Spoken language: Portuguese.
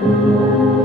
Música